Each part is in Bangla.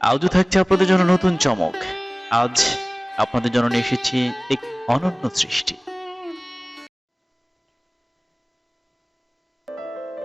আজও থাকছে আপনাদের জন্য নতুন চমক। আজ আপনাদের জন্য নিয়ে এসেছি এক অনন্য সৃষ্টি।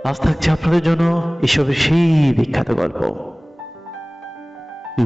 আজ থাকছে আপনাদের জন্য এসবের সেই বিখ্যাত গল্প।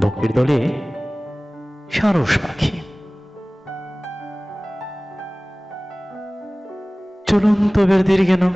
বকের দলে সারস পাখি। চলুন তবে আর দেরি কেন?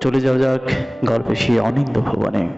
চলে যাওয়া যাক গল্পের সেই অনিন্দ ভবনে।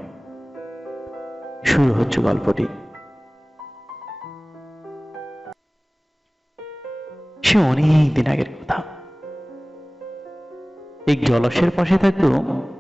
শুরু হচ্ছে গল্পটি। সে অনেক দিন আগের কথা। এক জলাশয়ের পাশে থাকতো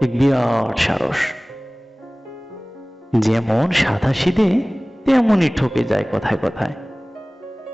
এক বিরাট সারস। যেমন সাদা শীতে, তেমনই ঠকে যায় কথায় কথায়।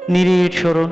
নিরেট সরল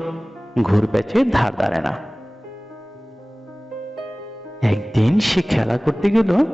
ঘুর প্যাচে ধার দাঁড়ে না। একদিন সে খেলা করতে গেল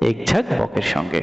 এক ঝাঁক বকের সঙ্গে।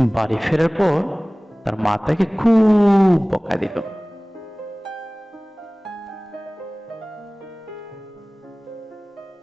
বাড়ি ফেরার পর তার মা তাকে খুব বকা দিল।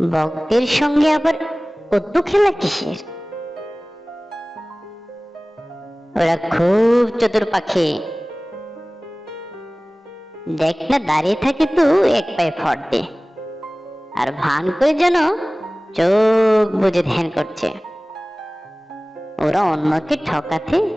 বকদের সঙ্গে আবার কদ্দু খেলা কিসের? ওরা খুব চতুর পাখি। দেখ না, দাঁড়িয়ে থাকে তো এক পায়ে ফট দে। আর ভান করে যেন চোখ বুঝে ধ্যান করছে। ওরা অন্যকে ঠকাতে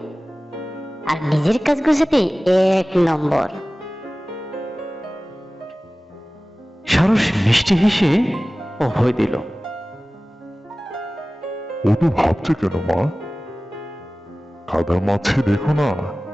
আর নিজের কাজ গুছাতে এক নম্বর। সারস মিষ্টি হেসে অভয় দিল। ও তো ভাবছে কেন, মা? কাদার মাছে দেখো না,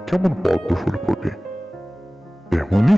কেমন পদ্ম ফুল ফোটে। তেমনি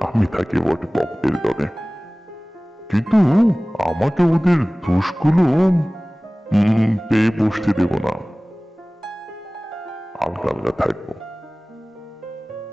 আমি থাকি বটে বক্তের দলে। কিন্তু আমাকে ওদের দোষগুলো পেয়ে বসতে দেব না। আলগা আলগা থাকব।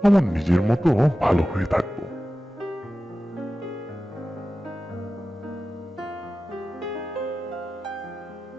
আমার নিজের মতো ভালো হয়ে থাকব।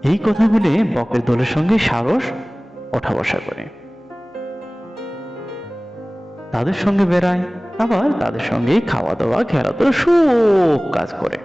এই কথা বলে বকের দলের সঙ্গে সারস ওঠা বসা করে। তাদের সঙ্গে বেড়ায়, আবার তাদের সঙ্গে খাওয়া দাওয়া খেলাধুলা, সব কাজ করে।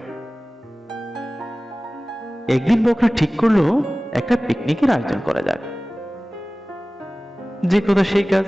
একদিন বকরা ঠিক করল, একটা পিকনিকের আয়োজন করা যাক। যে কথা সেই কাজ।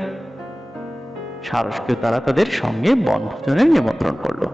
সারসকে তারা তাদের সঙ্গে বনভোজনের নিমন্ত্রণ করল।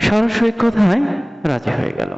সারস কথায় রাজি হয়ে গেল।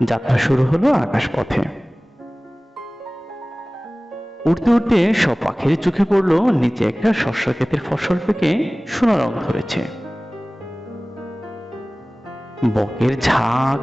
যাত্রা শুরু হলো আকাশ পথে উঠতে উঠতে সব পাখির চোখে পড়ল নিচে একটা শস্য ক্ষেতের ফসল পেকে সোনা রং ধরেছে। বকের ঝাঁক।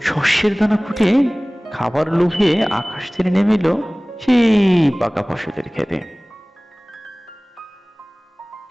শস্যের দানা ফুটে খাবার লোভে আকাশ ছেড়ে নেমে এলো সেই পাকা ফসলের খেতে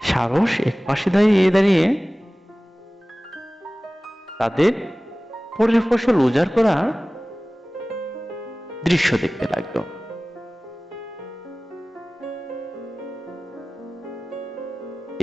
সারস এক পাশে দাঁড়িয়ে দাঁড়িয়ে তাদের পরের ফসল উজাড় করার দৃশ্য দেখতে লাগল।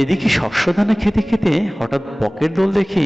এদিকে শস্যদানা খেতে খেতে হঠাৎ বকের দল দেখি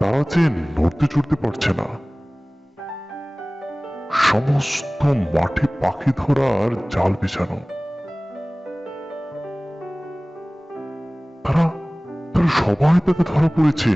তারা যে নড়তে চড়তে পারছে না। সমস্ত মাঠে পাখি ধরার জাল বিছানো। সবাই তাকে ধরা পড়েছে।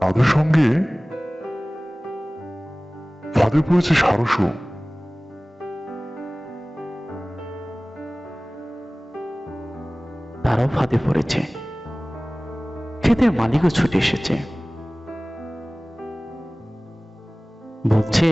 তাদের সঙ্গে ফাঁদে পড়েছে সারসও তারাও ফাঁদে পড়েছে। ক্ষেতের মালিকও ছুটে এসেছে। বলছে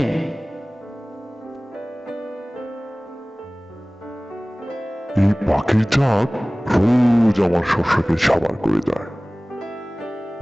এই পাখির জাত রোজ আমার শস্যকে সাবার করে যায়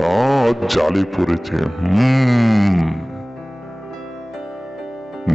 আজ জালে পড়েছে হুম।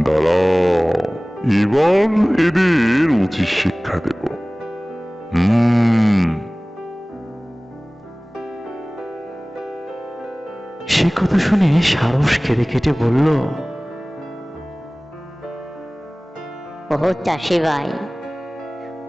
দাঁড়াও এবার এদের উচিত শিক্ষা দেব। হুম। কথা শুনে সারস কেঁদে কেটে বলল ও চাষি ভাই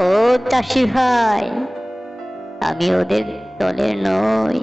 ও চাষি ভাই, আমি ওদের দলের নই।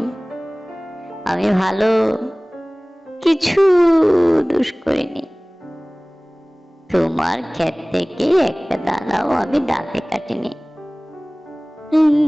আমি ভালো কিছু দোষ করিনি। তোমার ক্ষেত থেকে একটা দানাও আমি দাঁতে কাটিনি।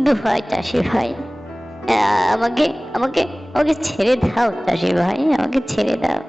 দোহাই চাষি ভাই, আমাকে আমাকে আমাকে ছেড়ে দাও চাষি ভাই, আমাকে ছেড়ে দাও।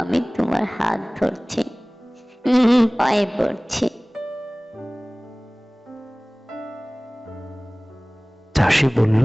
আমি তোমার হাত ধরছি পায়ে পড়ছি। চাষি বলল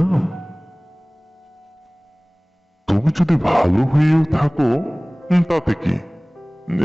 তুমি যদি ভালো হয়েও থাকো তাতে কি?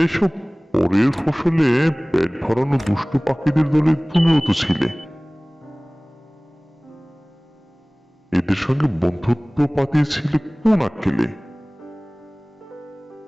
এসব পরের ফসলে পেট ভরানো দুষ্টু পাখিদের দলে তুমিও তো ছিলে। এদের সঙ্গে বন্ধুত্ব পাতিয়েছিলে কোন আক্কেলে?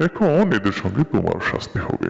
এখন এদের সঙ্গে তোমার শাস্তি হবে।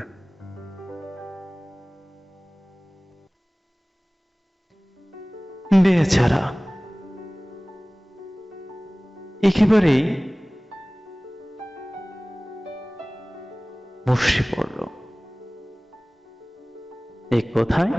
বেচারা একেবারেই মুশড়ে পড়ল। এই কথায়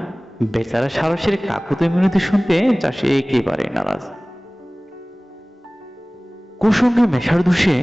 বেচারা সারসের কাকুতে মিনতি শুনতে চাষি একেবারে নারাজ। কুসঙ্গে মেশার দোষে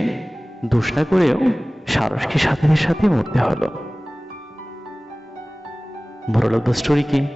দোষ না করেও সারসকে সাথে সাথে মরতে হলো। মোরাল অফ স্টোরি কি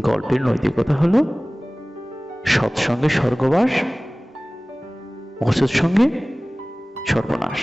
গল্পের নৈতিকতা হলো সৎসঙ্গে স্বর্গবাস অসৎ সঙ্গে সর্বনাশ।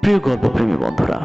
প্রিয় গল্পপ্রেমী বন্ধুরা,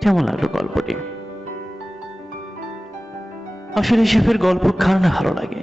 কেমন লাগল গল্পটি? আসলে শেফের গল্প কার না ভালো লাগে?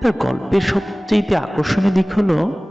তার গল্পের সবচেয়ে আকর্ষণীয় দিক হলো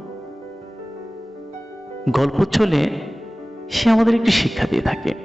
গল্প চলে সে আমাদের একটি শিক্ষা দিয়ে থাকে।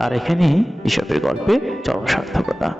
আর এখানে ইসবের গল্পে চরম সার্থকতা।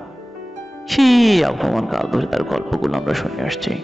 সেই আবহমান কাল ধরে তার গল্পগুলো আমরা শুনে আসছি।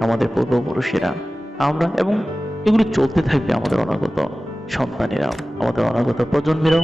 আমাদের পূর্বপুরুষেরা, আমরা এবং এগুলো চলতে থাকবে আমাদের অনাগত সন্তানেরাও, আমাদের অনাগত প্রজন্মেরাও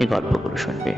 এই গল্পগুলো শুনবে।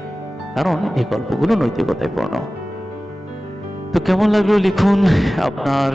কারণ এই গল্পগুলো নৈতিকতায় পূর্ণ। তো কেমন লাগল লিখুন আপনার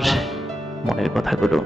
মনের কথাগুলো?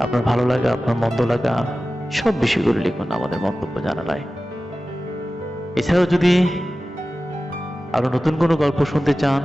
আপনার ভালো লাগা, আপনার মন্দ লাগা, সব বিষয়গুলো লিখুন আমাদের মন্তব্য এছাড়াও যদি আরও নতুন কোনো গল্প শুনতে চান,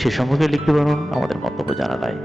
সে সম্পর্কে লিখতে পারুন, আমাদের মন্তব্য জানালায়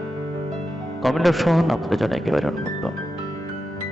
কমেন্ট অপশন আপনাদের জন্য একেবারে উন্মুক্ত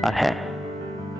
আর হ্যাঁ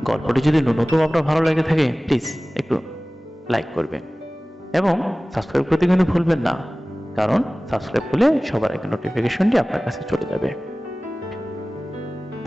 গল্পটি যদি ন্যূনতম আপনার ভালো লাগে থাকে প্লিজ একটু লাইক করবেন। এবং সাবস্ক্রাইব করতে কিন্তু ভুলবেন না, কারণ সাবস্ক্রাইব করলে সবার আগে নোটিফিকেশনটি আপনার কাছে চলে যাবে।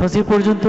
তো পর্যন্ত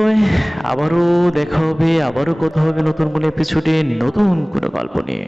আবারও দেখা হবে, আবারও কথা হবে নতুন কোনো এপিসোডে নতুন কোনো গল্প নিয়ে।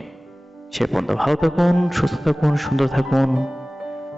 সে পর্যন্ত ভালো থাকুন, সুস্থ থাকুন, সুন্দর থাকুন।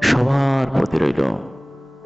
সবার প্রতি রইল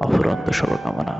অফুরন্ত শুভকামনা।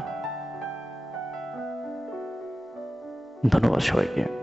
ধন্যবাদ সবাইকে।